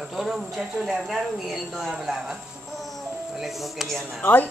Pero todos los muchachos le hablaron y él no hablaba. No, le, no quería nada. Ay.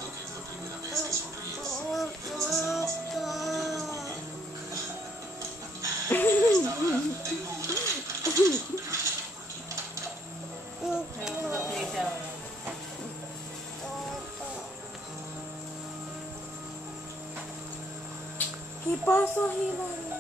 ¿Qué pasa, Hilary?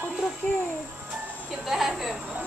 ¿Otro qué? ¿Qué estás haciendo?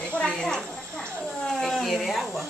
¿Qué quiere? ¿Qué quiere agua?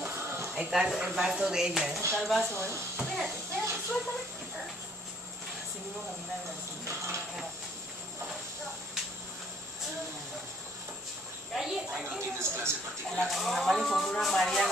Ahí está el vaso de ella. ¿eh? Está el vaso, ¿eh? Espérate, espérate, suéltame. Así mismo caminar así. A la mi mamá le compró una María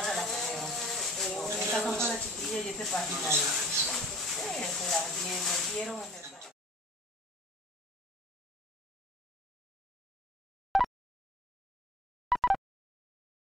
se la comió. Estas son para las chiquillas y este para. Eh, se